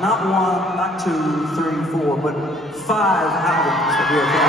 not one, not two, three, four, but five albums that we have.